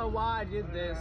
know why I did this.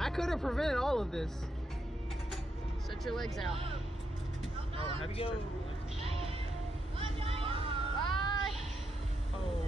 I could have prevented all of this. Set your legs out. Oh, I have to go. stretch my legs. Bye. Oh,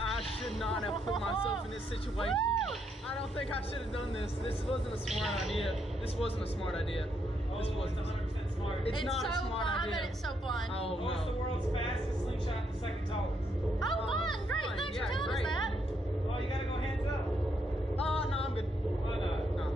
I should not have put myself in this situation. I don't think I should have done this. This wasn't a smart idea. This wasn't a smart idea. This wasn't. A, 100% smart. it's, It's, not so a smart fun, idea. but it's so fun. Oh, oh no. world's fastest slingshot and the second tallest? fun! Great, fun. thanks Yeah, for telling great. us that. Oh, you gotta go hands up. Oh no, I'm good. Why not? No.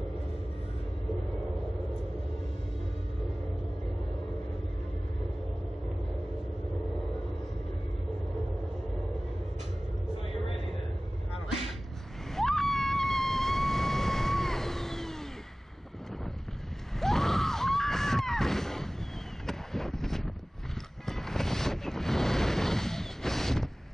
So you're ready then? I don't.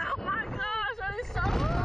Oh my gosh, that is so fun!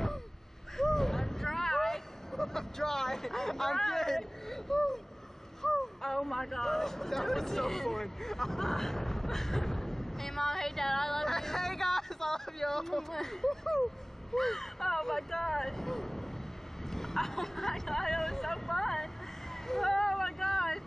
I'm dry. I'm dry. I'm dry. good. Oh my gosh. That was so fun. Hey mom, hey dad, I love you. hey guys, I love you. Oh my gosh. Oh my god, it was so fun. Oh my gosh.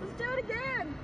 Let's do it again.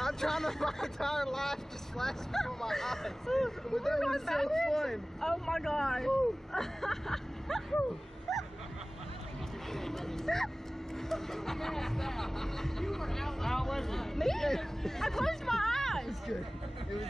I'm trying to my entire life just flash before my eyes. But that was so fun. Oh my gosh.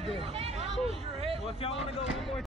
Good. Well, if y'all want to go one more